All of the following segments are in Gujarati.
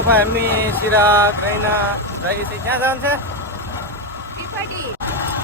મનુભાઈ અમી ચિરાગ રૈના જાય છે. ક્યાં જવાનું છે?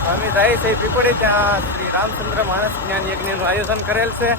તો અમે જાય છે પીપળી. ત્યાં શ્રી રામચંદ્ર માણસ જ્ઞાન યજ્ઞનું આયોજન કરેલ છે.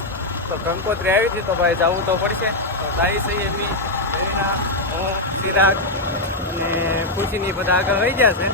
તો કંકોત્રી આવી હતી તો ભાઈ જવું તો પડશે. તો જાય છે એમની રૈના હું સિરાગ અને ખુશીની બધા આગળ વહી ગયા છે.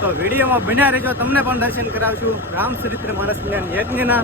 તો વિડીયોમાં બન્યા રહેજો. તમને પણ દર્શન કરાવશું. રામચરિત્ર માણસ જ્ઞાન યજ્ઞના.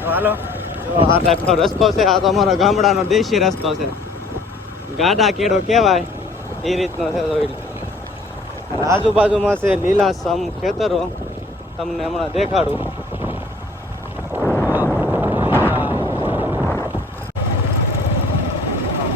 તો હાલો. તો આ ટાઈપનો રસ્તો છે. આ તો અમારા ગામડાનો દેશી રસ્તો છે. ગાડા કેડો કહેવાય. એ રીતનો છે જોઈ અને આજુબાજુમાં છે લીલાસમ ખેતરો. તમને હમણાં દેખાડું.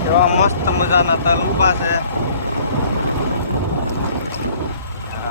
કેવા મસ્ત મજાના તલ ઊભા છે.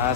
આ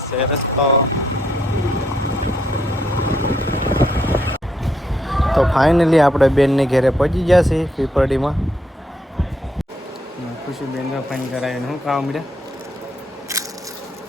તો ફાઇનલી આપણે બેનની ઘેરે પહોંચી ગયા છીએ પીપળડીમાં ખુશી ફાઇન કરાવીને હું ખાવા મળ્યા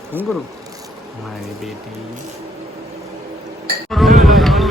શું કરું મારી બેટી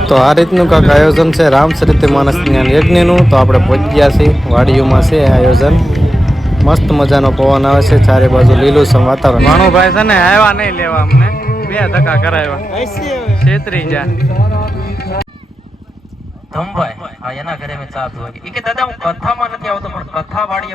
તો આ રીતનું કાંક આયોજન છે રામચરિત્ર માનસ જ્ઞાન યજ્ઞનું તો આપણે પહોંચી ગયા છીએ વાડીઓમાં છે આયોજન મસ્ત મજાનો પવન આવે છે ચારે બાજુ લીલુંછમ વાતાવરણ ભાણુભાઈ છે ને આવ્યા નહીં લેવા અમને બે ધક્કા કરાવ્યા છેતરી જાય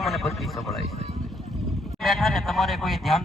મને બધી સંભળાય ને તમારે કોઈ ધ્યાન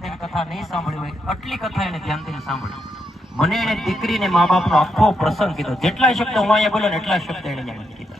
આખો પ્રસંગ કીધો. જેટલા શબ્દ હું અહીંયા બોલ્યો ને એટલા શબ્દ એને મને કીધા.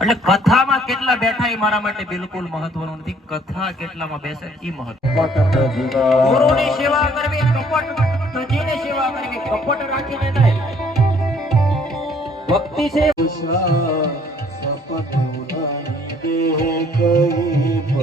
એટલે કથામાં કેટલા બેઠા એ મારા માટે બિલકુલ મહત્વનું નથી. કથા કેટલામાં બેસે એ મહત્વ. ગુરુની સેવા કરવી કપટ સેવા કરવી, કપટ રાખીને નહીં. ભક્તિ છે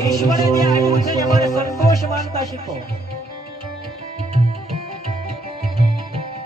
ઈશ્વરે જે આપ્યું છે ને મારે સંતોષ માનતા શીખો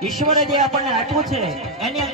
ઈશ્વરે જે આપણને આપ્યું છે એની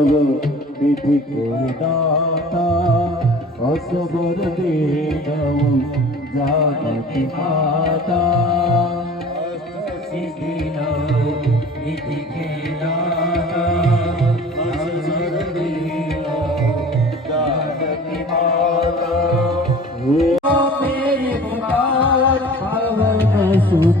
અંદર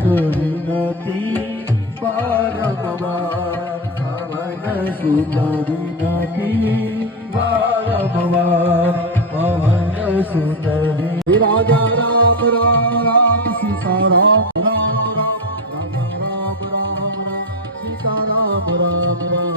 રાજા રામ રામ રામ સીતા રામ રામ રામ રામ રામ રામ રામ સીતા રામ રામ રામ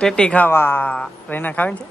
ટેટી ખાવા રહીને ખાવી છે?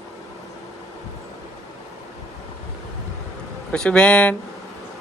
ખુશુબેન.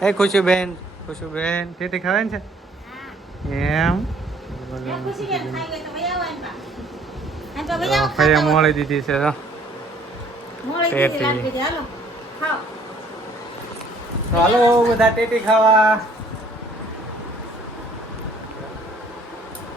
હે ખુશુબેન ખુશુબેન ટેટી ખાવે છે? એમ? ફઈએ મોળી દીધી છે ટેટી. હાલો બધા ટેટી ખાવા.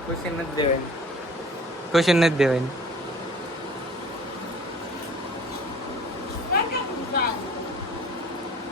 ખુશી નથી દેવાની. ખુશી નથી દેવાની.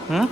હમ?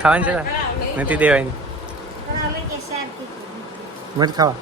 ખાવાની છે નથી દેવાની. મત ખાવા.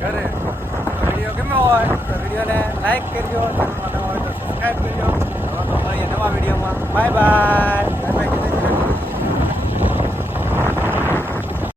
ઘરે. વીડિયો ગમ્યો હોય તો વિડીયોને લાઈક કરજો ચેનલમાં નવા હોય તો સબસ્ક્રાઈબ કરજો. નવા વિડીયોમાં બાય બાય બાય બાય